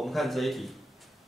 我们看这一题，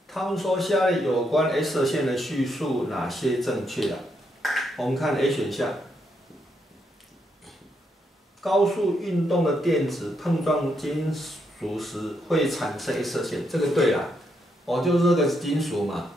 他们说下列有关 X 射线的叙述哪些正确啊？我们看 A 选项，高速运动的电子碰撞金属时会产生 X 射线，这个对啦，哦，就是这个金属嘛，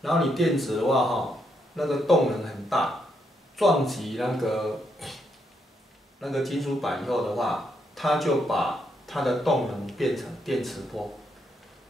然后你电子的话哈，那个动能很大，撞击那个那个金属板以后的话，它就把它的动能变成电磁波。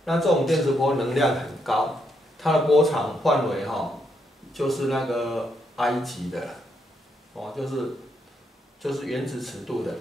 那这种电磁波能量很高，它的波长范围哈，就是那个埃级的，哦，就是就是原子尺度的，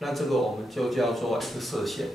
那这个我们就叫做 X 射线。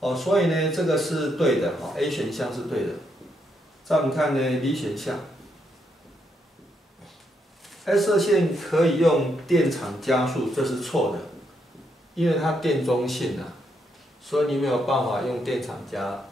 哦，所以呢，这个是对的，哦，A 选项是对的。再我们看呢，B 选项，X 射线可以用电场加速，这是错的，因为它电中性啊。所以你没有办法用电场加，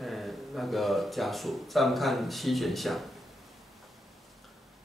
呃，那个加速。再我们看 C 选项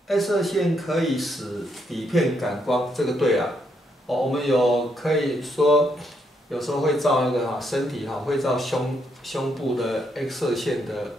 ，X 射线可以使底片感光，这个对啊。哦，我们有可以说，有时候会照那个哈身体哈，会照胸胸部的 X 射线的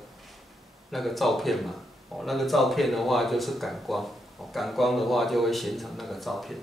那个照片嘛。哦，那个照片的话就是感光，哦，感光的话就会形成那个照片。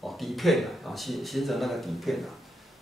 哦，底片啊啊，形形成那个底片啊。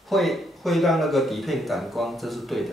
会会让那个底片感光，这是对的。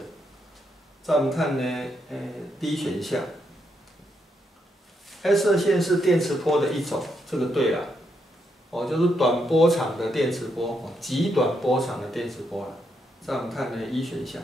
再我们看呢，呃，D 选项，X 射线是电磁波的一种，这个对了。哦，就是短波长的电磁波，哦，极短波长的电磁波了。再我们看呢，E 选项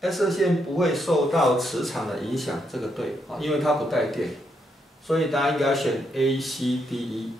，X 射线不会受到磁场的影响，这个对，啊，因为它不带电，所以大家应该选 A、C、D、E。